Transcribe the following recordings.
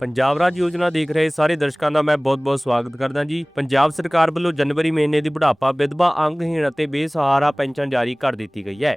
ਪੰਜਾਬ ਰਾਜ ਯੋਜਨਾ ਦੇਖ ਰਹੇ ਸਾਰੇ ਦਰਸ਼ਕਾਂ ਦਾ ਮੈਂ ਬਹੁਤ-ਬਹੁਤ ਸਵਾਗਤ ਕਰਦਾ ਜੀ। ਪੰਜਾਬ ਸਰਕਾਰ ਵੱਲੋਂ ਜਨਵਰੀ ਮਹੀਨੇ ਦੀ ਬੁਢਾਪਾ, ਵਿਧਵਾ ਅੰਗਹੀਣ ਅਤੇ ਬੇਸਹਾਰਾ ਪੈਨਸ਼ਨ ਜਾਰੀ ਕਰ ਦਿੱਤੀ ਗਈ ਹੈ।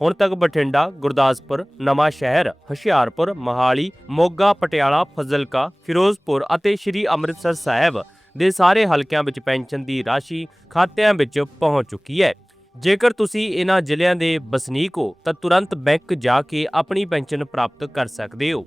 ਹੁਣ ਤੱਕ ਬਠਿੰਡਾ, ਗੁਰਦਾਸਪੁਰ, ਨਵਾਂ ਸ਼ਹਿਰ, ਹੁਸ਼ਿਆਰਪੁਰ, ਮਹਾਲੀ, ਮੋਗਾ, ਪਟਿਆਲਾ, ਫਜ਼ਲਕਾ, ਫਿਰੋਜ਼ਪੁਰ ਅਤੇ ਸ਼੍ਰੀ ਅੰਮ੍ਰਿਤਸਰ ਸਾਹਿਬ ਦੇ ਸਾਰੇ ਹਲਕਿਆਂ ਵਿੱਚ ਪੈਨਸ਼ਨ ਦੀ ਰਾਸ਼ੀ ਖਾਤਿਆਂ ਵਿੱਚ ਪਹੁੰਚ ਚੁੱਕੀ ਹੈ। ਜੇਕਰ ਤੁਸੀਂ ਇਹਨਾਂ ਜ਼ਿਲ੍ਹਿਆਂ ਦੇ ਵਸਨੀਕ ਹੋ, ਤਾਂ ਤੁਰੰਤ ਬੈਂਕ ਜਾ ਕੇ ਆਪਣੀ ਪੈਨਸ਼ਨ ਪ੍ਰਾਪਤ ਕਰ ਸਕਦੇ ਹੋ।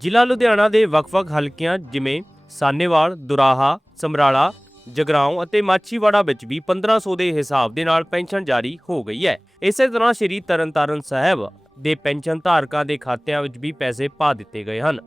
ਜ਼ਿਲ੍ਹਾ ਲੁਧਿਆਣਾ ਦੇ ਵੱਖ-ਵੱਖ ਹਲਕਿਆਂ ਜਿਵੇਂ ਸਾਨੇਵਾਲ, ਦੁਰਾਹਾ, ਸਮਰਾਲਾ, ਜਗਰਾਉਂ ਅਤੇ ਮਾਛੀਵਾੜਾ ਵਿੱਚ ਵੀ 1500 ਦੇ ਹਿਸਾਬ ਦੇ ਨਾਲ ਪੈਨਸ਼ਨ ਜਾਰੀ ਹੋ ਗਈ ਹੈ। ਇਸੇ ਤਰ੍ਹਾਂ ਸ਼੍ਰੀ ਤਰਨਤਾਰਨ ਸਾਹਿਬ ਦੇ ਪੈਨਸ਼ਨ ਧਾਰਕਾਂ ਦੇ ਖਾਤਿਆਂ ਵਿੱਚ ਵੀ ਪੈਸੇ ਪਾ ਦਿੱਤੇ ਗਏ ਹਨ।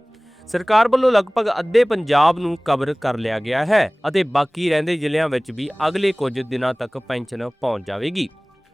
ਸਰਕਾਰ ਵੱਲੋਂ ਲਗਭਗ ਅੱਧੇ ਪੰਜਾਬ ਨੂੰ ਕਵਰ ਕਰ ਲਿਆ ਗਿਆ ਹੈ ਅਤੇ ਬਾਕੀ ਰਹਿੰਦੇ ਜ਼ਿਲ੍ਹਿਆਂ ਵਿੱਚ ਵੀ ਅਗਲੇ ਕੁਝ ਦਿਨਾਂ ਤੱਕ ਪੈਨਸ਼ਨ ਪਹੁੰਚ ਜਾਵੇਗੀ।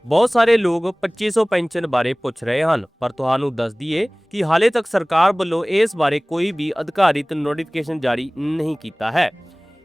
ਬਹੁਤ ਸਾਰੇ ਲੋਕ 2500 ਪੈਨਸ਼ਨ ਬਾਰੇ ਪੁੱਛ ਰਹੇ ਹਨ, ਪਰ ਤੁਹਾਨੂੰ ਦੱਸ ਦਈਏ ਕਿ ਹਾਲੇ ਤੱਕ ਸਰਕਾਰ ਵੱਲੋਂ ਇਸ ਬਾਰੇ ਕੋਈ ਵੀ ਅਧਿਕਾਰਿਤ ਨੋਟੀਫਿਕੇਸ਼ਨ ਜਾਰੀ ਨਹੀਂ ਕੀਤਾ ਹੈ।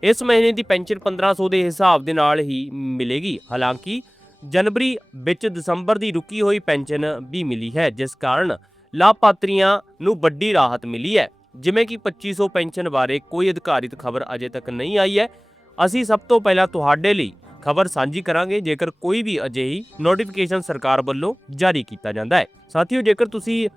ਇਸ ਮਹੀਨੇ ਦੀ ਪੈਨਸ਼ਨ 1500 ਦੇ ਹਿਸਾਬ ਦੇ ਨਾਲ ਹੀ ਮਿਲੇਗੀ। ਹਾਲਾਂਕਿ, ਜਨਵਰੀ ਵਿੱਚ ਦਸੰਬਰ ਦੀ ਰੁਕੀ ਹੋਈ ਪੈਨਸ਼ਨ ਵੀ ਮਿਲੀ ਹੈ, ਜਿਸ ਕਾਰਨ ਲਾਭਪਾਤਰੀਆਂ ਨੂੰ ਵੱਡੀ ਰਾਹਤ ਮਿਲੀ ਹੈ। ਜਿਵੇਂ ਕਿ 2500 ਪੈਨਸ਼ਨ ਬਾਰੇ ਕੋਈ ਅਧਿਕਾਰਿਤ ਖਬਰ ਅਜੇ ਤੱਕ ਨਹੀਂ ਆਈ ਹੈ। ਅਸੀਂ ਸਭ ਤੋਂ ਪਹਿਲਾਂ ਤੁਹਾਡੇ ਲਈ ਖਬਰ ਸਾਂਝੀ ਕਰਾਂਗੇ, ਜੇਕਰ ਕੋਈ ਵੀ ਅਜਿਹੀ ਨੋਟੀਫਿਕੇਸ਼ਨ ਸਰਕਾਰ ਵੱਲੋਂ ਜਾਰੀ ਕੀਤਾ ਜਾਂਦਾ ਹੈ। ਸਾਥੀਓ, ਜੇਕਰ ਤੁਸੀਂ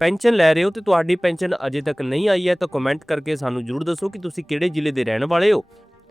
ਪੈਨਸ਼ਨ ਲੈ ਰਹੇ ਹੋ ਤੇ ਤੁਹਾਡੀ ਪੈਨਸ਼ਨ ਅਜੇ ਤੱਕ ਨਹੀਂ ਆਈ ਹੈ, ਤਾਂ ਕਮੈਂਟ ਕਰਕੇ ਸਾਨੂੰ ਜਰੂਰ ਦੱਸੋ ਕਿ ਤੁਸੀਂ ਕਿਹੜੇ ਜ਼ਿਲ੍ਹੇ ਦੇ ਰਹਿਣ ਵਾਲੇ ਹੋ,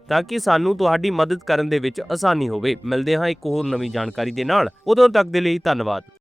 ਤਾਂ ਕਿ ਸਾਨੂੰ ਤੁਹਾਡੀ ਮਦਦ ਕਰਨ ਦੇ ਵਿੱਚ ਆਸਾਨੀ ਹੋਵੇ। ਮਿਲਦੇ ਹਾਂ ਇੱਕ ਹੋਰ ਨਵੀਂ ਜਾਣਕਾਰੀ ਦੇ ਨਾਲ। ਉਦੋਂ ਤੱਕ ਦੇ ਲਈ ਧੰਨਵਾਦ।